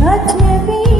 Let me